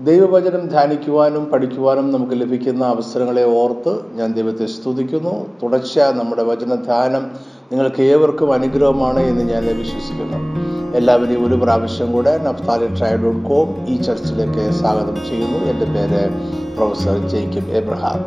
ദൈവവചനം ധ്യാനിക്കുവാനും പഠിക്കുവാനും നമുക്ക് ലഭിക്കുന്ന അവസരങ്ങളെ ഓർത്ത് ഞാൻ ദൈവത്തെ സ്തുതിക്കുന്നു. തുടർച്ച നമ്മുടെ വചന ധ്യാനം നിങ്ങൾക്ക് ഏവർക്കും അനുഗ്രഹമാണ് എന്ന് ഞാൻ വിശ്വസിക്കുന്നു. എല്ലാവരെയും ഒരു പ്രാവശ്യം കൂടെ നഫ്താലി ട്രൈ ഡോട്ട് കോം ഈ ചർച്ചിലേക്ക് സ്വാഗതം ചെയ്യുന്നു. എന്റെ പേര് പ്രൊഫസർ ജേക്കബ് എബ്രഹാം.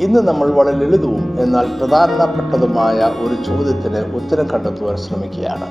ഇന്ന് നമ്മൾ വളരെ ലളിതവും എന്നാൽ പ്രധാനപ്പെട്ടതുമായ ഒരു ചോദ്യത്തിന് ഉത്തരം കണ്ടെത്തുവാൻ ശ്രമിക്കുകയാണ്.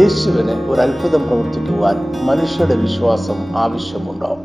യേശുവിന് ഒരു അത്ഭുതം പ്രവർത്തിക്കുവാൻ മനുഷ്യരുടെ വിശ്വാസം ആവശ്യമുണ്ടോ?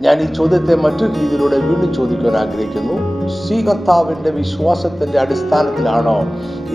ഞാൻ ഈ ചോദ്യത്തെ മറ്റു രീതിയിലൂടെ വീണ്ടും ചോദിക്കുവാൻ ആഗ്രഹിക്കുന്നു. സ്വീകർത്താവിന്റെ വിശ്വാസത്തിന്റെ അടിസ്ഥാനത്തിലാണോ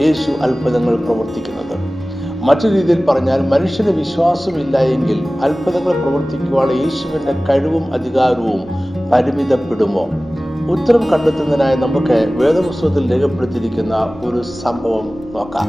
യേശു അത്ഭുതങ്ങൾ പ്രവർത്തിക്കുന്നത്? മറ്റു രീതിയിൽ പറഞ്ഞാൽ മനുഷ്യന് വിശ്വാസമില്ല എങ്കിൽ അത്ഭുതങ്ങൾ പ്രവർത്തിക്കുവാൻ യേശുവിന്റെ കഴിവും അധികാരവും പരിമിതപ്പെടുമോ? ഉത്തരം കണ്ടെത്തുന്നതിനായി നമുക്ക് വേദപുസ്തകത്തിൽ രേഖപ്പെടുത്തിയിരിക്കുന്ന ഒരു സംഭവം നോക്കാം.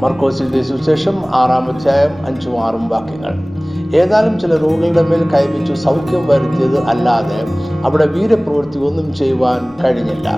മർക്കോസിന്റെ സുശേഷം ആറാം അധ്യായം അഞ്ചും ആറും വാക്യങ്ങൾ. ഏതാനും ചില രോഗികളുടെ മേൽ കൈവച്ചു സൗഖ്യം വരുത്തിയത് അല്ലാതെ അവിടെ വീരപ്രവൃത്തി ഒന്നും ചെയ്യുവാൻ കഴിഞ്ഞില്ല.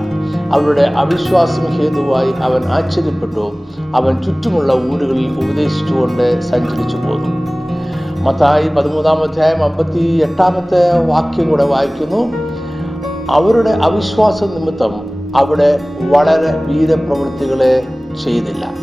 അവരുടെ അവിശ്വാസം ഹേതുവായി അവൻ ആശ്ചര്യപ്പെട്ടു. അവൻ ചുറ്റുമുള്ള ഊരുകളിൽ ഉപദേശിച്ചുകൊണ്ട് സഞ്ചരിച്ചു പോന്നു. മത്തായി പതിമൂന്നാം അധ്യായം അമ്പത്തി എട്ടാമത്തെ വാക്യം കൂടെ വായിക്കുന്നു. അവരുടെ അവിശ്വാസ നിമിത്തം അവിടെ വളരെ വീരപ്രവൃത്തികളെ ചെയ്തില്ല.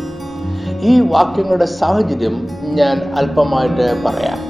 ഈ വാക്യങ്ങളുടെ സാഹചര്യം ഞാൻ അല്പമായിട്ട് പറയാം.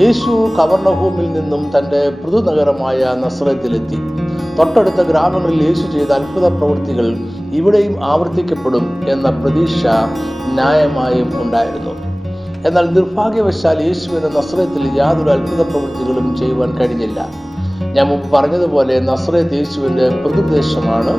യേശു കവർണഭൂമിൽ നിന്നും തന്റെ പൃഥുനഗരമായ നസ്രത്തിലെത്തി. തൊട്ടടുത്ത ഗ്രാമങ്ങളിൽ യേശു ചെയ്ത അത്ഭുത പ്രവൃത്തികൾ ഇവിടെയും ആവർത്തിക്കപ്പെടും എന്ന പ്രതീക്ഷ ന്യായമായും ഉണ്ടായിരുന്നു. എന്നാൽ നിർഭാഗ്യവശാൽ യേശുവിന് നസ്രത്തിൽ യാതൊരു അത്ഭുത പ്രവൃത്തികളും ചെയ്യുവാൻ കഴിഞ്ഞില്ല. ഞാൻ മുമ്പ് പറഞ്ഞതുപോലെ നസ്രത്ത് യേശുവിന്റെ പ്രതിദേശമാണ്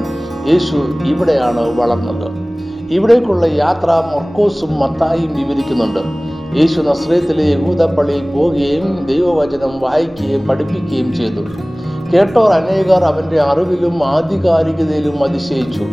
യേശു ഇവിടെയാണ് വളർന്നത്. ഇവിടേക്കുള്ള യാത്ര മർക്കോസും മത്തായും വിവരിക്കുന്നുണ്ട്. യേശു നസ്രത്തിലെ യഹൂദ പള്ളിയിൽ പോവുകയും ദൈവവചനം വായിക്കുകയും പഠിപ്പിക്കുകയും ചെയ്തു. കേട്ടോർ അനേകർ അവന്റെ അറിവിലും ആധികാരികതയിലും അതിശയിച്ചു.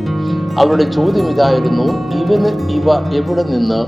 അവരുടെ ചോദ്യം ഇതായിരുന്നു ഇവന് ഇവ എവിടെ നിന്ന്?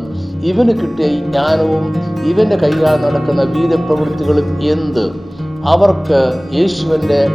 ഇവന് കിട്ടിയ ഈ ജ്ഞാനവും ഇവന്റെ കൈകാൽ നടക്കുന്ന വീരപ്രവൃത്തികളും എന്ത്? അവർക്ക് യേശുവിന്റെ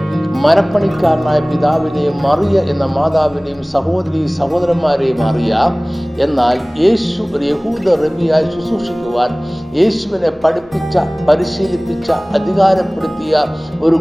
മരപ്പണിക്കാരനായ പിതാവിനെയും മറിയ എന്ന മാതാവിനെയും സഹോദരി സഹോദരന്മാരെയും അറിയാം. എന്നാൽ യേശു ഒരു യഹൂദ റബിയായി ശുശ്രൂഷിക്കുവാൻ യേശുവിനെ പഠിപ്പിച്ച പരിശീലിപ്പിച്ച അധികാരപ്പെടുത്തിയ ഒരു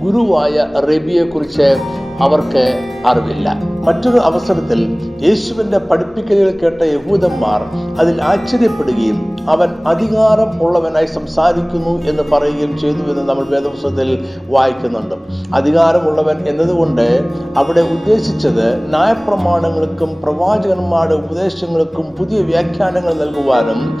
ഗുരുവായ റബിയെക്കുറിച്ച് അവർക്ക് അറിവില്ല. മറ്റൊരു അവസരത്തിൽ യേശുവിന്റെ പഠിപ്പിക്കലുകൾ കേട്ട യഹൂദന്മാർ അതിൽ ആശ്ചര്യപ്പെടുകയും അവൻ അധികാരം ഉള്ളവനായി സംസാരിക്കുന്നു എന്ന് പറയുകയും ചെയ്തു എന്ന് നമ്മൾ വേദപുസ്തകത്തിൽ വായിക്കുന്നുണ്ട്. അധികാരമുള്ളവൻ എന്നതുകൊണ്ട് അവിടെ ഉദ്ദേശിച്ചത് ന്യായപ്രമാണങ്ങൾക്കും പ്രവാചകന്മാരുടെ ഉപദേശങ്ങൾക്കും പുതിയ വ്യാഖ്യാനങ്ങൾ നൽകുവാനും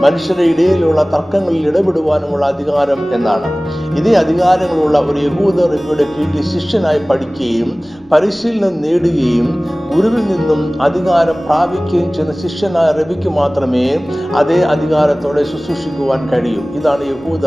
മനുഷ്യരുടെ ഇടയിലുള്ള തർക്കങ്ങളിൽ ഇടപെടുവാനുമുള്ള അധികാരം എന്നാണ്. ഇതേ അധികാരങ്ങളുള്ള ഒരു യഹൂദർ ഇവയുടെ കീഴിൽ ശിഷ്യനായി പഠിക്കുകയും പരിശീലനം നേടുകയും ഗുരുവിൽ നിന്നും അധികാരം പ്രാപിക്കുകയും ചെയ്യുന്ന ശിഷ്യനായ രവിക്ക് മാത്രമേ അതേ അധികാരത്തോടെ ശുശ്രൂഷിക്കുവാൻ കഴിയൂ. ഇതാണ് യഹൂദ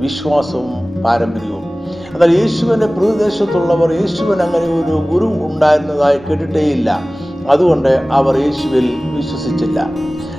വിശ്വാസവും പാരമ്പര്യവും. എന്നാൽ യേശുവിന്റെ പ്രദേശത്തുള്ളവർ യേശുവിന് അങ്ങനെ ഒരു ഗുരു ഉണ്ടായിരുന്നതായി കേട്ടിട്ടേയില്ല. അതുകൊണ്ട് അവർ യേശുവിൽ വിശ്വസിച്ചില്ല.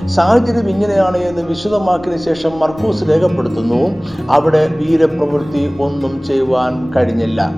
സാഹചര്യം ഇങ്ങനെയാണ് എന്ന് വിശദമാക്കിയ ശേഷം മർക്കൂസ് രേഖപ്പെടുത്തുന്നു അവിടെ വീരപ്രവൃത്തി ഒന്നും ചെയ്യുവാൻ കഴിഞ്ഞില്ല.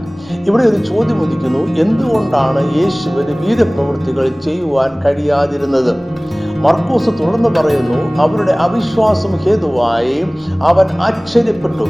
ഇവിടെ ഒരു ചോദ്യം ഉദിക്കുന്നു എന്തുകൊണ്ടാണ് യേശുവിന് വീരപ്രവൃത്തികൾ ചെയ്യുവാൻ കഴിയാതിരുന്നത്? മർക്കൂസ് തുടർന്ന് പറയുന്നു അവരുടെ അവിശ്വാസം ഹേതുവായി. അവൻ ആശ്ചര്യപ്പെട്ടു.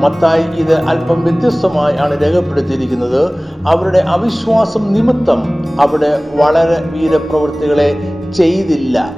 മത്തായി ഇത് അല്പം വ്യത്യസ്തമായി ആണ് രേഖപ്പെടുത്തിയിരിക്കുന്നത്. അവരുടെ അവിശ്വാസം നിമിത്തം അവിടെ വളരെ വീരപ്രവൃത്തികളെ ചെയ്തില്ല.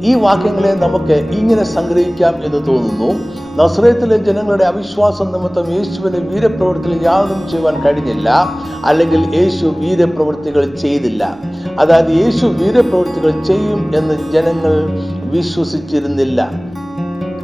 ഈ വാക്യങ്ങളെ നമുക്ക് ഇങ്ങനെ സംഗ്രഹിക്കാം എന്ന് തോന്നുന്നു. നസ്രയത്തിലെ ജനങ്ങളുടെ അവിശ്വാസം നിമിത്തം യേശുവിന് വീരപ്രവൃത്തികൾ യാതൊന്നും ചെയ്യുവാൻ കഴിഞ്ഞില്ല. അല്ലെങ്കിൽ യേശു വീരപ്രവൃത്തികൾ ചെയ്തില്ല. അതായത് യേശു വീരപ്രവൃത്തികൾ ചെയ്യും എന്ന് ജനങ്ങൾ വിശ്വസിച്ചിരുന്നില്ല.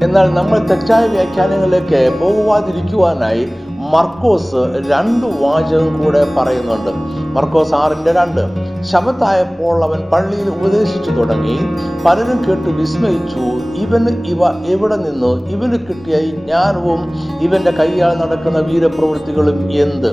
എന്നാൽ നമ്മൾ തെറ്റായ വ്യാഖ്യാനങ്ങളിലേക്ക് പോകുവാതിരിക്കുവാനായി മർക്കോസ് രണ്ട് വാചകം കൂടെ പറയുന്നുണ്ട്. മർക്കോസ് ആറിന്റെ രണ്ട്. ശബത്തായപ്പോൾ അവൻ പള്ളിയിൽ ഉപദേശിച്ചു തുടങ്ങി. പലരും കേട്ട് വിസ്മയിച്ചു ഇവന് ഇവ എവിടെ നിന്ന്? ഇവന് കിട്ടിയ ഈ ജ്ഞാനവും ഇവന്റെ കൈയാൽ നടക്കുന്ന വീരപ്രവൃത്തികളും എന്ത്?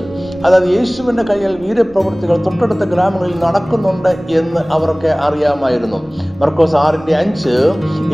അതായത് യേശുവിന്റെ കൈയാൽ വീരപ്രവൃത്തികൾ തൊട്ടടുത്ത ഗ്രാമങ്ങളിൽ നടക്കുന്നുണ്ട് എന്ന് അവർക്ക് അറിയാമായിരുന്നു. മർക്കോസ് ആറിന്റെ അഞ്ച്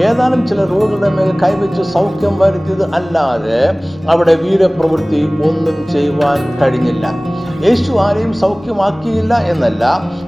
ഏതാനും ചില രോഗികളുടെ മേൽ കൈവച്ച് സൗഖ്യം വരുത്തിയത് അല്ലാതെ അവിടെ വീരപ്രവൃത്തി ഒന്നും ചെയ്യുവാൻ കഴിഞ്ഞില്ല. യേശു ആരെയും സൗഖ്യമാക്കിയില്ല എന്നല്ല.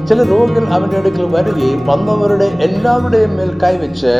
ചില രോഗികൾ അവന്റെ അടുക്കൽ വരികയും വന്നവരുടെ എല്ലാവരുടെയും മേൽ കൈവച്ച്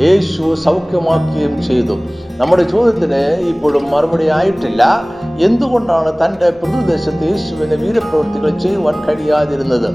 യേശു സൗഖ്യമാക്കുകയും ചെയ്തു. നമ്മുടെ ചോദ്യത്തിന് ഇപ്പോഴും മറുപടി ആയിട്ടില്ല. എന്തുകൊണ്ടാണ് തന്റെ പ്രതിദേശത്ത് യേശുവിനെ വീരപ്രവൃത്തികൾ ചെയ്യുവാൻ കഴിയാതിരുന്നത്?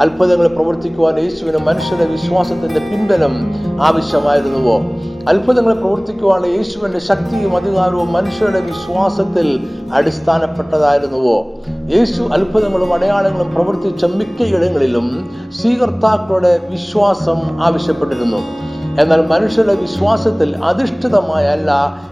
അത്ഭുതങ്ങൾ പ്രവർത്തിക്കുവാൻ യേശുവിന് മനുഷ്യന്റെ വിശ്വാസത്തിന്റെ പിൻബലം ആവശ്യമായിരുന്നുവോ? അത്ഭുതങ്ങൾ പ്രവർത്തിക്കുവാനുള്ള യേശുവിന്റെ ശക്തിയും അധികാരവും മനുഷ്യരുടെ വിശ്വാസത്തിൽ അടിസ്ഥാനപ്പെട്ടതായിരുന്നുവോ? യേശു അത്ഭുതങ്ങളും അടയാളങ്ങളും പ്രവർത്തിച്ച മിക്കയിടങ്ങളിലും സ്വീകർത്താക്കളുടെ വിശ്വാസം ആവശ്യപ്പെട്ടിരുന്നു. എന്നാൽ മനുഷ്യരുടെ വിശ്വാസത്തിൽ അധിഷ്ഠിതമായല്ല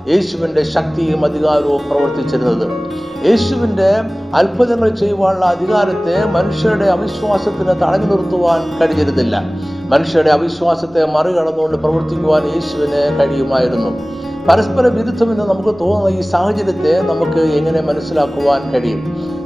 യേശുവിന്റെ ശക്തിയും അധികാരവും പ്രവർത്തിച്ചിരുന്നത്. യേശുവിന്റെ അത്ഭുതങ്ങൾ ചെയ്യുവാനുള്ള അധികാരത്തെ മനുഷ്യരുടെ അവിശ്വാസത്തിന് തടഞ്ഞു നിർത്തുവാൻ കഴിഞ്ഞിരുന്നില്ല. മനുഷ്യരുടെ അവിശ്വാസത്തെ മറികടന്നുകൊണ്ട് പ്രവർത്തിക്കുവാൻ യേശുവിന് കഴിയുമായിരുന്നു. പരസ്പര വിരുദ്ധമെന്ന് നമുക്ക് തോന്നുന്ന ഈ സാഹചര്യത്തെ നമുക്ക് എങ്ങനെ മനസ്സിലാക്കുവാൻ കഴിയും?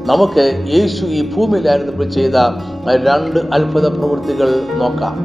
നമുക്ക് യേശു ഈ ഭൂമിയിലായിരുന്നപ്പോൾ ചെയ്ത രണ്ട് അത്ഭുത പ്രവൃത്തികൾ നോക്കാം.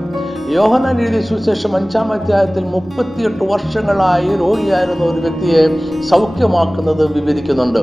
യോഹനാൻ എഴുതിയ സുവിശേഷം അഞ്ചാം അധ്യായത്തിൽ മുപ്പത്തിയെട്ട് വർഷങ്ങളായി രോഗിയായിരുന്ന ഒരു വ്യക്തിയെ സൗഖ്യമാക്കുന്നത് വിവരിക്കുന്നുണ്ട്.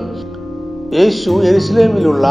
യേശു എരുസലേമിലുള്ള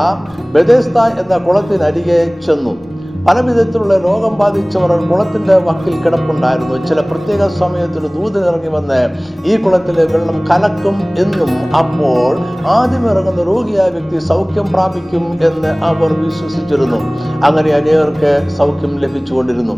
ബദേസ്ത എന്ന കുളത്തിനരികെ ചെന്നു. പല വിധത്തിലുള്ള രോഗം ബാധിച്ചവർ കുളത്തിന്റെ വക്കിൽ കിടപ്പുണ്ടായിരുന്നു. ചില പ്രത്യേക സമയത്തിൽ ദൂതൻ ഇറങ്ങി വന്ന് ഈ കുളത്തിലെ വെള്ളം കലക്കും എന്നും അപ്പോൾ ആദ്യം ഇറങ്ങുന്ന രോഗിയായ വ്യക്തി സൗഖ്യം പ്രാപിക്കും എന്ന് അവർ വിശ്വസിച്ചിരുന്നു. അങ്ങനെ അനേകർക്ക് സൗഖ്യം ലഭിച്ചുകൊണ്ടിരുന്നു.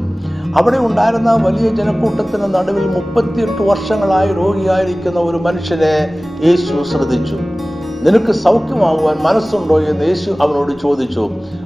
അവിടെ ഉണ്ടായിരുന്ന വലിയ ജനക്കൂട്ടത്തിന് നടുവിൽ മുപ്പത്തിയെട്ട് വർഷങ്ങളായി രോഗിയായിരിക്കുന്ന ഒരു മനുഷ്യനെ യേശു ശ്രദ്ധിച്ചു. നിനക്ക് സൗഖ്യമാകുവാൻ മനസ്സുണ്ടോ എന്ന് യേശു അവനോട് ചോദിച്ചു.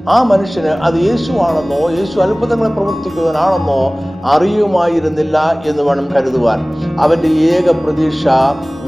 ആ മനുഷ്യന് അത് യേശുവാണെന്നോ യേശു അത്ഭുതങ്ങളെ പ്രവർത്തിക്കുവാനാണെന്നോ അറിയുമായിരുന്നില്ല എന്ന് വേണം കരുതുവാൻ. അവന്റെ ഏക പ്രതീക്ഷ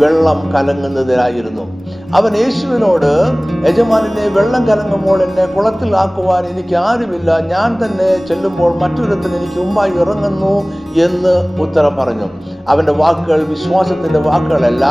വെള്ളം കലങ്ങുന്നതിനായിരുന്നു അവൻ യേശുവിനോട് യജമാനെ വെള്ളം കലങ്ങുമ്പോൾ എന്നെ കുളത്തിൽ ആക്കുവാൻ എനിക്ക് ആരുമില്ല. ഞാൻ തന്നെ ചെല്ലുമ്പോൾ മറ്റൊരിടത്തിൽ എനിക്ക് മുമ്പായി ഇറങ്ങുന്നു എന്ന് ഉത്തരം പറഞ്ഞു. അവന്റെ വാക്കുകൾ വിശ്വാസത്തിന്റെ വാക്കുകളല്ല.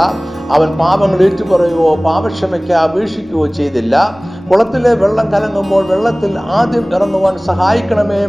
അവൻ പാപങ്ങൾ ഏറ്റുപറയുകയോ പാപക്ഷമയ്ക്ക് അപേക്ഷിക്കുകയോ ചെയ്തില്ല. കുളത്തിലെ വെള്ളം കലങ്ങുമ്പോൾ വെള്ളത്തിൽ ആദ്യം ഇറങ്ങുവാൻ സഹായിക്കണമേ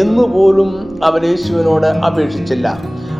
എന്നുപോലും അവൻ യേശുവിനോട് അപേക്ഷിച്ചില്ല.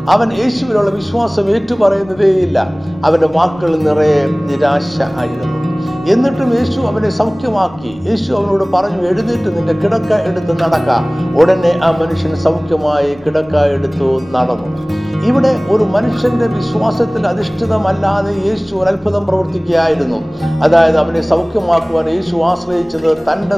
അവൻ യേശുവിനുള്ള വിശ്വാസം ഏറ്റുപറയുന്നതേയില്ല അവന്റെ വാക്കുകൾ നിറയെ നിരാശ ആയിരുന്നു. എന്നിട്ടും യേശു അവനെ സൗഖ്യമാക്കി. യേശു അവനോട് പറഞ്ഞു എഴുന്നേറ്റ് നിന്റെ കിടക്ക എടുത്ത് നടക്ക. ഉടനെ ആ മനുഷ്യൻ സൗഖ്യമായി കിടക്ക എടുത്തു നടന്നു. ഇവിടെ ഒരു മനുഷ്യന്റെ വിശ്വാസത്തിൽ അധിഷ്ഠിതമല്ലാതെ യേശു ഒരു അത്ഭുതം പ്രവർത്തിക്കുകയായിരുന്നു. അതായത് അവനെ സൗഖ്യമാക്കുവാൻ യേശു ആശ്രയിച്ചത് തന്റെ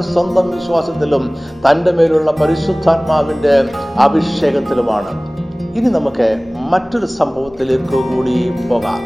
സ്വന്തം വിശ്വാസത്തിലും തന്റെ മേലുള്ള പരിശുദ്ധാത്മാവിന്റെ അഭിഷേകത്തിലുമാണ്. ഇനി നമുക്ക് മറ്റൊരു സംഭവത്തിലേക്ക് കൂടി പോകാം.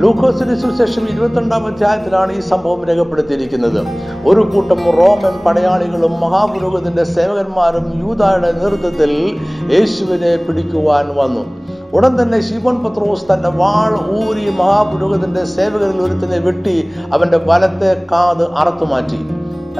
ലൂക്കോസിന്റെ സുശേഷം ഇരുപത്തിരണ്ടാം അധ്യായത്തിലാണ് ഈ സംഭവം രേഖപ്പെടുത്തിയിരിക്കുന്നത്. ഒരു കൂട്ടം റോമൻ പടയാളികളും മഹാപുരോഹിതന്റെ സേവകന്മാരും യൂതായുടെ നേതൃത്വത്തിൽ യേശുവിനെ പിടിക്കുവാൻ വന്നു. ഉടൻ തന്നെ ശിവൻ പത്രോസ് തന്റെ വാൾ ഊരി മഹാപുരോഹിതന്റെ സേവകരിൽ ഒരുത്തിനെ വെട്ടി അവന്റെ വലത്തെ കാത് അറത്തുമാറ്റി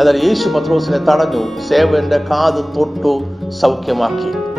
എന്നാൽ യേശു പത്രോസിനെ തടഞ്ഞു സേവകന്റെ കാത് തൊട്ടു സൗഖ്യമാക്കി.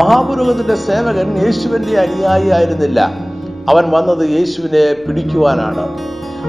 മഹാപുരോഗതിന്റെ സേവകൻ യേശുവിന്റെ അനുയായി ആയിരുന്നില്ല അവൻ വന്നത് യേശുവിനെ പിടിക്കുവാനാണ്.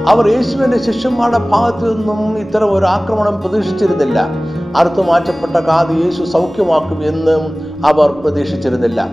അവർ യേശുവിന്റെ ശിഷ്യന്മാരുടെ ഭാഗത്തു നിന്നും ഇത്തരം ഒരു ആക്രമണം പ്രതീക്ഷിച്ചിരുന്നില്ല. അറുത്തു മാറ്റപ്പെട്ട കാത് യേശു സൗഖ്യമാക്കും എന്നും അവർ പ്രതീക്ഷിച്ചിരുന്നില്ല.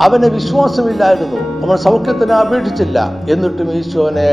അവന് വിശ്വാസമില്ലായിരുന്നു. അവൻ സൗഖ്യത്തിന് അപേക്ഷിച്ചില്ല. എന്നിട്ടും യേശു അവനെ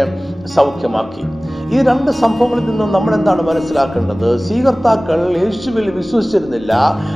സൗഖ്യമാക്കി. ഈ രണ്ട് സംഭവങ്ങളിൽ നിന്നും നമ്മൾ എന്താണ് മനസ്സിലാക്കേണ്ടത്? സ്വീകർത്താക്കൾ യേശുവിൽ വിശ്വസിച്ചിരുന്നില്ല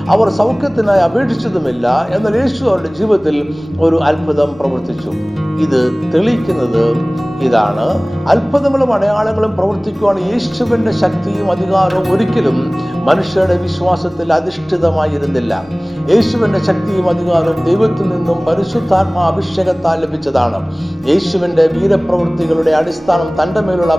അവർ സൗഖ്യത്തിനായി അപേക്ഷിച്ചതുമില്ല എന്നാൽ യേശു അവരുടെ ജീവിതത്തിൽ ഒരു അത്ഭുതം പ്രവർത്തിച്ചു. ഇത് തെളിയിക്കുന്നത് ഇതാണ്. അത്ഭുതങ്ങളും അടയാളങ്ങളും പ്രവർത്തിക്കുവാൻ യേശുവിന്റെ ശക്തിയും അധികാരവും ഒരിക്കലും മനുഷ്യരുടെ വിശ്വാസത്തിൽ അധിഷ്ഠിതമായിരുന്നില്ല. യേശുവിന്റെ ശക്തിയും അധികാരവും ദൈവത്തിൽ നിന്നും പരിശുദ്ധാത്മാ അഭിഷേകത്താൽ ലഭിച്ചതാണ്. യേശുവിന്റെ വീരപ്രവൃത്തികളുടെ അടിസ്ഥാനം തന്റെ മേലുള്ള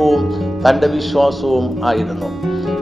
അഭിഷേകവും തന്റെ വിശ്വാസവും ആയിരുന്നു.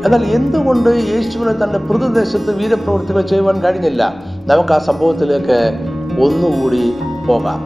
എന്നാൽ എന്തുകൊണ്ട് യേശുവിന് തന്റെ പ്രതിദേശത്ത് വീരപ്രവൃത്തികൾ ചെയ്യുവാൻ കഴിഞ്ഞില്ല? നമുക്ക് ആ സംഭവത്തിലേക്ക് ഒന്നുകൂടി പോകാം.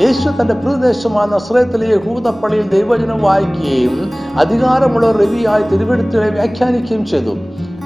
യേശു തന്റെ പ്രദേശമായ നസ്രയത്തിലെ യഹൂദപ്പള്ളിയിൽ ദൈവജനം വായിക്കുകയും അധികാരമുള്ള റവിയായി തിരുവെടുത്തുകളെ വ്യാഖ്യാനിക്കുകയും ചെയ്തു.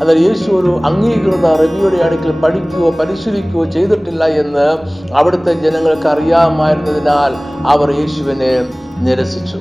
എന്നാൽ യേശു ഒരു അംഗീകൃത റവിയുടെ അടുക്കൽ പഠിക്കുകയോ പരിശീലിക്കുകയോ ചെയ്തിട്ടില്ല എന്ന് അവിടുത്തെ ജനങ്ങൾക്ക് അറിയാമായിരുന്നതിനാൽ അവർ യേശുവിനെ നിരസിച്ചു.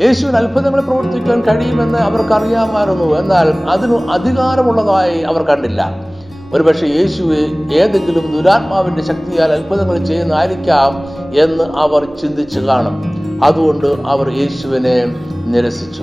യേശുവിന് അത്ഭുതങ്ങൾ പ്രവർത്തിക്കാൻ കഴിയുമെന്ന് അവർക്ക് അറിയാമായിരുന്നു എന്നാൽ അതിന് അധികാരമുള്ളതായി അവർ കണ്ടില്ല. ഒരുപക്ഷെ യേശുവെ ഏതെങ്കിലും ദുരാത്മാവിന്റെ ശക്തിയാൽ അത്ഭുതങ്ങൾ ചെയ്യുന്നതായിരിക്കാം എന്ന് അവർ ചിന്തിച്ചു കാണും. അതുകൊണ്ട് അവർ യേശുവിനെ നിരസിച്ചു.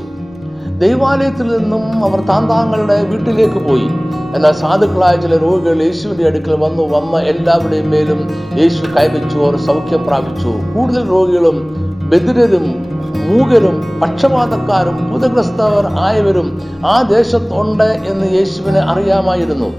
ദൈവാലയത്തിൽ നിന്നും അവർ താന്താങ്ങളുടെ വീട്ടിലേക്ക് പോയി. എന്നാൽ സാധുക്കളായ ചില രോഗികൾ യേശുവിന്റെ അടുക്കൽ വന്നു. വന്ന എല്ലാവരുടെയും മേലും യേശു കൈവച്ചു അവർ സൗഖ്യം പ്രാപിച്ചു. കൂടുതൽ രോഗികളും ബദിരരും മൂകരും പക്ഷപാതക്കാരും ഭൂതഗ്രസ്തവർ ആയവരും ആ ദേശത്തുണ്ട് എന്ന് യേശുവിന് അറിയാമായിരുന്നു.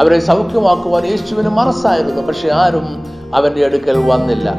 അവരെ സൗഖ്യമാക്കുവാൻ യേശുവിന് മനസ്സായിരുന്നു പക്ഷെ ആരും അവന്റെ അടുക്കൽ വന്നില്ല.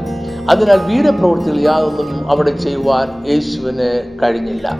അതിനാൽ വീരപ്രവൃത്തികൾ യാതൊന്നും അവിടെ ചെയ്യുവാൻ യേശുവിന് കഴിഞ്ഞില്ല.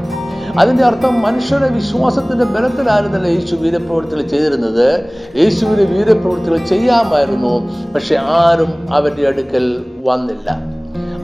അതിന്റെ അർത്ഥം മനുഷ്യരുടെ വിശ്വാസത്തിന്റെ ബലത്തിലായിരുന്നല്ല യേശു വീരപ്രവൃത്തികൾ ചെയ്തിരുന്നത്. യേശുവിന് വീരപ്രവൃത്തികൾ ചെയ്യാമായിരുന്നു പക്ഷെ ആരും അവന്റെ അടുക്കൽ വന്നില്ല.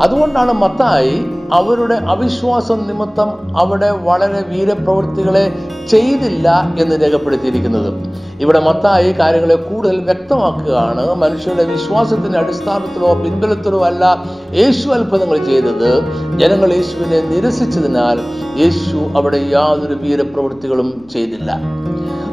അതുകൊണ്ടാണ് മത്തായി അവരുടെ അവിശ്വാസം നിമിത്തം അവിടെ വളരെ വീരപ്രവൃത്തികളെ ചെയ്തില്ല എന്ന് രേഖപ്പെടുത്തിയിരിക്കുന്നത്. ഇവിടെ മത്തായി കാര്യങ്ങളെ കൂടുതൽ വ്യക്തമാക്കുകയാണ്. മനുഷ്യരുടെ വിശ്വാസത്തിന്റെ അടിസ്ഥാനത്തിലോ പിൻബലത്തിലോ അല്ല യേശു അത്ഭുതങ്ങൾ ചെയ്തത്. ജനങ്ങൾ യേശുവിനെ നിരസിച്ചതിനാൽ യേശു അവിടെ യാതൊരു വീരപ്രവൃത്തികളും ചെയ്തില്ല.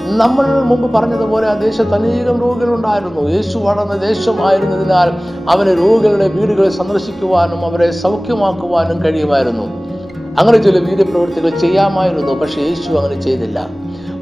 നമ്മൾ മുമ്പ് പറഞ്ഞതുപോലെ ആ ദേശത്ത് അനേകം രോഗികളുണ്ടായിരുന്നു യേശു വളർന്ന ദേശമായിരുന്നതിനാൽ അവന് രോഗികളുടെ വീടുകളെ സന്ദർശിക്കുവാനും അവരെ സൗഖ്യമാക്കുവാനും കഴിയുമായിരുന്നു. അങ്ങനെ ചില വീര്യപ്രവൃത്തികൾ ചെയ്യാമായിരുന്നു പക്ഷെ യേശു അങ്ങനെ ചെയ്തില്ല.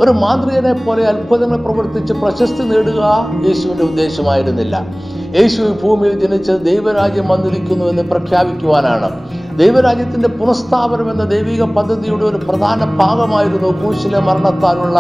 ഒരു മാതൃകനെ പോലെ അത്ഭുതങ്ങൾ പ്രവർത്തിച്ച് പ്രശസ്തി നേടുക യേശുവിന്റെ ഉദ്ദേശമായിരുന്നില്ല. യേശു ഭൂമിയിൽ ജനിച്ച് ദൈവരാജ്യം വന്നിരിക്കുന്നു എന്ന് പ്രഖ്യാപിക്കുവാനാണ്. ദൈവരാജ്യത്തിന്റെ പുനഃസ്ഥാപനം എന്ന ദൈവിക പദ്ധതിയുടെ ഒരു പ്രധാന ഭാഗമായിരുന്നു കൂശിലെ മരണത്താലുള്ള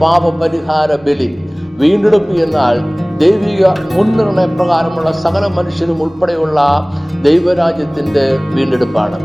പാപപരിഹാര ബലി. വീണ്ടെടുപ്പ് എന്നാൽ ദൈവിക മുൻനിർണയ പ്രകാരമുള്ള സകല മനുഷ്യരും ഉൾപ്പെടെയുള്ള ദൈവരാജ്യത്തിന്റെ വീണ്ടെടുപ്പാണ്.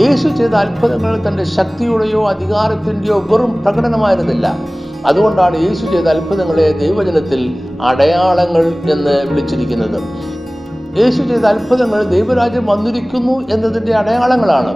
യേശു ചെയ്ത അത്ഭുതങ്ങൾ തന്റെ ശക്തിയുടെയോ അധികാരത്തിന്റെയോ വെറും പ്രകടനമായിരുന്നില്ല. അതുകൊണ്ടാണ് യേശു ചെയ്ത അത്ഭുതങ്ങളെ ദൈവജനത്തിൽ അടയാളങ്ങൾ എന്ന് വിളിച്ചിരിക്കുന്നത്. യേശു ചെയ്ത അത്ഭുതങ്ങൾ ദൈവരാജ്യം വന്നിരിക്കുന്നു എന്നതിന്റെ അടയാളങ്ങളാണ്.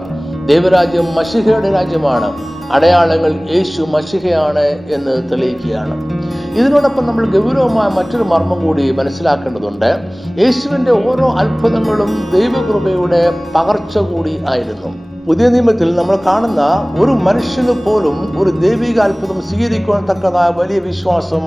ദൈവരാജ്യം മഷിഹയുടെ രാജ്യമാണ്. അടയാളങ്ങൾ യേശു മഷിഹയാണ് എന്ന് തെളിയിക്കുകയാണ്. ഇതിനോടൊപ്പം നമ്മൾ ഗൗരവമായ മറ്റൊരു മർമ്മം കൂടി മനസ്സിലാക്കേണ്ടതുണ്ട്. യേശുവിന്റെ ഓരോ അത്ഭുതങ്ങളും ദൈവകൃപയുടെ പകർച്ച കൂടി ആയിരുന്നു. പുതിയ നിയമത്തിൽ നമ്മൾ കാണുന്ന ഒരു മനുഷ്യന് പോലും ഒരു ദൈവിക അത്ഭുതം സ്വീകരിക്കുവാൻ തക്കതായ വലിയ വിശ്വാസം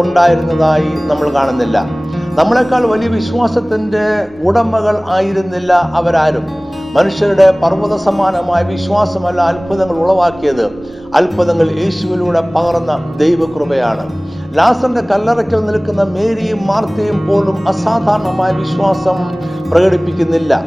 ഉണ്ടായിരുന്നതായി നമ്മൾ കാണുന്നില്ല. നമ്മളെക്കാൾ വലിയ വിശ്വാസത്തിന്റെ ഉടമകൾ ആയിരുന്നില്ല അവരാരും. മനുഷ്യരുടെ പർവത സമാനമായ വിശ്വാസമല്ല അത്ഭുതങ്ങൾ ഉളവാക്കിയത്. അത്ഭുതങ്ങൾ യേശുവിലൂടെ പകർന്ന ദൈവകൃപയാണ്. ലാസറിന്റെ കല്ലറയ്ക്കൽ നിൽക്കുന്ന മേരിയും മാർത്തയും പോലും അസാധാരണമായ വിശ്വാസം പ്രകടിപ്പിക്കുന്നില്ല.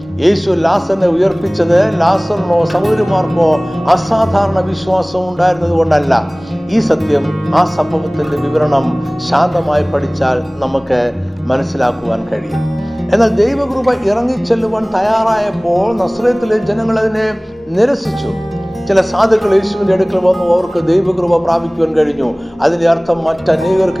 യേശു ലാസനെ ഉയർപ്പിച്ചത് ലാസറിനോ സഹോദരിമാർക്കോ അസാധാരണ വിശ്വാസം ഉണ്ടായിരുന്നത് കൊണ്ടല്ല. ഈ സത്യം ആ സംഭവത്തിന്റെ വിവരണം ശാന്തമായി പഠിച്ചാൽ നമുക്ക് മനസ്സിലാക്കുവാൻ കഴിയും. എന്നാൽ ദൈവകൃപ ഇറങ്ങിച്ചെല്ലുവാൻ തയ്യാറായപ്പോൾ നസ്രയത്തിലെ ജനങ്ങൾ അതിനെ നിരസിച്ചു. ചില സാധുക്കൾ യേശുവിന്റെ അടുക്കൽ വന്നു അവർക്ക് ദൈവകൃപ പ്രാപിക്കുവാൻ കഴിഞ്ഞു. അതിന്റെ അർത്ഥം മറ്റനേകർക്ക്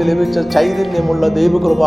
ലഭിച്ച ചൈതന്യമുള്ള ദൈവകൃപ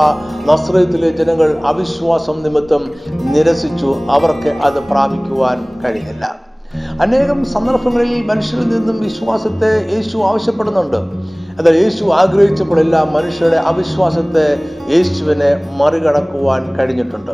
നസ്രയത്തിലെ ജനങ്ങൾ അവിശ്വാസം നിമിത്തം നിരസിച്ചു. അവർക്ക് അത് പ്രാപിക്കുവാൻ കഴിഞ്ഞില്ല. അനേകം സന്ദർഭങ്ങളിൽ മനുഷ്യരിൽ നിന്നും വിശ്വാസത്തെ യേശു ആവശ്യപ്പെടുന്നുണ്ട്. എന്നാൽ യേശു ആഗ്രഹിച്ചപ്പോഴെല്ലാം മനുഷ്യരുടെ അവിശ്വാസത്തെ യേശുവിനെ മറികടക്കുവാൻ കഴിഞ്ഞിട്ടുണ്ട്.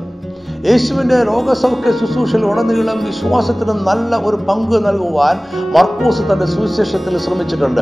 യേശുവിന്റെ രോഗസൗഖ്യ ശുശ്രൂഷയിൽ ഉടനീളം വിശ്വാസത്തിന് നല്ല ഒരു പങ്ക് നൽകുവാൻ മർക്കൂസ് തന്റെ സുവിശേഷത്തിൽ ശ്രമിച്ചിട്ടുണ്ട്.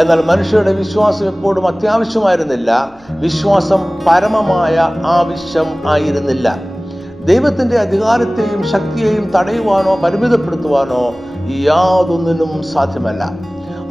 എന്നാൽ മനുഷ്യരുടെ വിശ്വാസം എപ്പോഴും അത്യാവശ്യമായിരുന്നില്ല. വിശ്വാസം പരമമായ ആവശ്യം ആയിരുന്നില്ല. ദൈവത്തിന്റെ അധികാരത്തെയും ശക്തിയെയും തടയുവാനോ പരിമിതപ്പെടുത്തുവാനോ യാതൊന്നിനും സാധ്യമല്ല.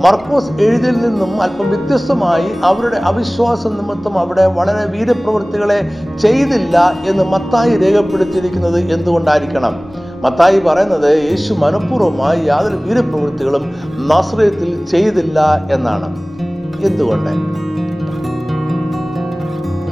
മർക്കോസ് എഴുതിയിൽ നിന്നും അല്പം വ്യത്യസ്തമായി അവരുടെ അവിശ്വാസം നിമിത്തം അവിടെ വളരെ വീരപ്രവൃത്തികളെ ചെയ്തില്ല എന്ന് മത്തായി രേഖപ്പെടുത്തിയിരിക്കുന്നത് എന്തുകൊണ്ടായിരിക്കണം? മത്തായി പറയുന്നത് യേശു മനഃപൂർവമായി യാതൊരു വീരപ്രവൃത്തികളും നസ്രയത്തിൽ ചെയ്തില്ല എന്നാണ്. എന്തുകൊണ്ട്?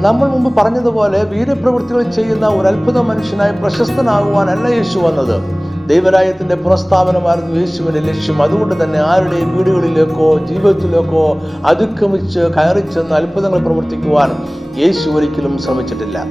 നമ്മൾ മുമ്പ് പറഞ്ഞതുപോലെ വീരപ്രവൃത്തികൾ ചെയ്യുന്ന ഒരു അത്ഭുത മനുഷ്യനായി പ്രശസ്തനാകുവാനല്ല യേശു വന്നത്. ദൈവരായത്തിന്റെ പ്രസ്താവനമായിരുന്നു യേശുവിന്റെ ലക്ഷ്യം. അതുകൊണ്ട് തന്നെ ആരുടെയും വീടുകളിലേക്കോ ജീവിതത്തിലേക്കോ അതിക്രമിച്ച് കയറിച്ചെന്ന് അത്ഭുതങ്ങൾ പ്രവർത്തിക്കുവാൻ യേശു ഒരിക്കലും ശ്രമിച്ചിട്ടില്ല.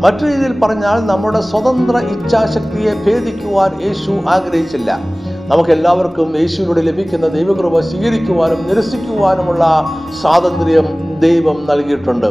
മറ്റു രീതിയിൽ പറഞ്ഞാൽ നമ്മുടെ സ്വതന്ത്ര ഇച്ഛാശക്തിയെ ഭേദിക്കുവാൻ യേശു ആഗ്രഹിച്ചില്ല. നമുക്ക് എല്ലാവർക്കും യേശുവിലൂടെ ലഭിക്കുന്ന ദൈവകൃപ സ്വീകരിക്കുവാനും നിരസിക്കുവാനുമുള്ള സ്വാതന്ത്ര്യം ദൈവം നൽകിയിട്ടുണ്ട്.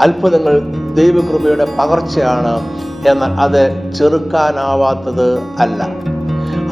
അത്ഭുതങ്ങൾ ദൈവകൃപയുടെ പകർച്ചയാണ് എന്നാൽ അത് ചെറുക്കാനാവാത്തത് അല്ല.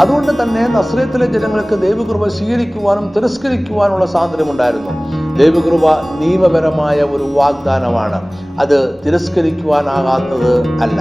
അതുകൊണ്ട് തന്നെ നസ്രയത്തിലെ ജനങ്ങൾക്ക് ദൈവകൃപ സ്വീകരിക്കുവാനും തിരസ്കരിക്കുവാനുള്ള സ്വാതന്ത്ര്യമുണ്ടായിരുന്നു. ദൈവകൃപ നിയമപരമായ ഒരു വാഗ്ദാനമാണ്. അത് തിരസ്കരിക്കുവാനാകാത്തത് അല്ല.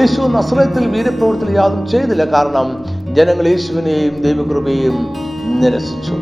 യേശു നസ്രയത്തിൽ വീരപ്രവൃത്തിയിൽ യാതും ചെയ്തില്ല. കാരണം ജനങ്ങൾ യേശുവിനെയും ദൈവകൃപയെയും നിരസിച്ചു.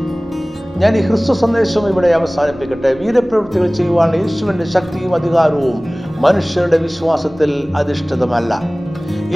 ഞാൻ ഈ ക്രിസ്തു സന്ദേശം ഇവിടെ അവസാനിപ്പിക്കട്ടെ. വീരപ്രവൃത്തികൾ ചെയ്യുവാൻ യേശുവിന്റെ ശക്തിയും അധികാരവും മനുഷ്യരുടെ വിശ്വാസത്തിൽ അധിഷ്ഠിതമല്ല.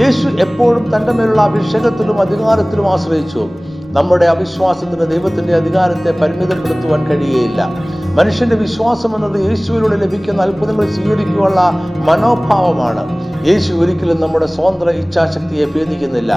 യേശു എപ്പോഴും തന്റെ മേലുള്ള അഭിഷേകത്തിലും അധികാരത്തിലും ആശ്രയിച്ചു. നമ്മുടെ അവിശ്വാസത്തിന് ദൈവത്തിന്റെ അധികാരത്തെ പരിമിതപ്പെടുത്തുവാൻ കഴിയുകയില്ല മനുഷ്യന്റെ വിശ്വാസം എന്നത് യേശുവിലൂടെ ലഭിക്കുന്ന അത്ഭുതങ്ങൾ സ്വീകരിക്കുവാനുള്ള മനോഭാവമാണ്. യേശു ഒരിക്കലും നമ്മുടെ സ്വതന്ത്ര ഇച്ഛാശക്തിയെ ഭേദിക്കുന്നില്ല.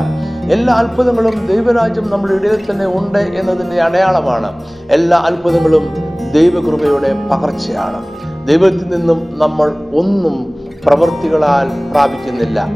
എല്ലാ അത്ഭുതങ്ങളും ദൈവരാജ്യം നമ്മുടെ ഇടയിൽ തന്നെ ഉണ്ട് എന്നതിന്റെ അടയാളമാണ്. എല്ലാ അത്ഭുതങ്ങളും ദൈവകൃപയുടെ പകർച്ചയാണ്. ദൈവത്തിൽ നിന്നും നമ്മൾ ഒന്നും പ്രവൃത്തികളാൽ പ്രാപിക്കുന്നില്ല.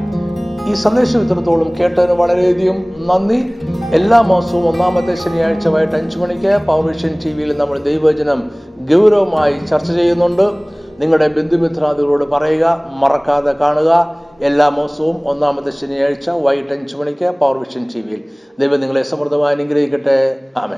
ഈ സന്ദേശം ഇത്രത്തോളം. കേട്ടതിന് വളരെയധികം നന്ദി. എല്ലാ മാസവും ഒന്നാമത്തെ ശനിയാഴ്ച വൈകിട്ട് അഞ്ചു മണിക്ക് പവർ വിഷൻ ടി വിയിൽ നമ്മൾ ദൈവവചനം ഗൗരവമായി ചർച്ച ചെയ്യുന്നുണ്ട്. നിങ്ങളുടെ ബന്ധുമിത്രാദികളോട് പറയുക മറക്കാതെ കാണുക. എല്ലാ മാസവും ഒന്നാമത്തെ ശനിയാഴ്ച വൈകിട്ട് അഞ്ചു മണിക്ക് പവർ വിഷൻ ടി വിയിൽ ദൈവം നിങ്ങളെ സമൃദ്ധമായി അനുഗ്രഹിക്കട്ടെ. ആമേ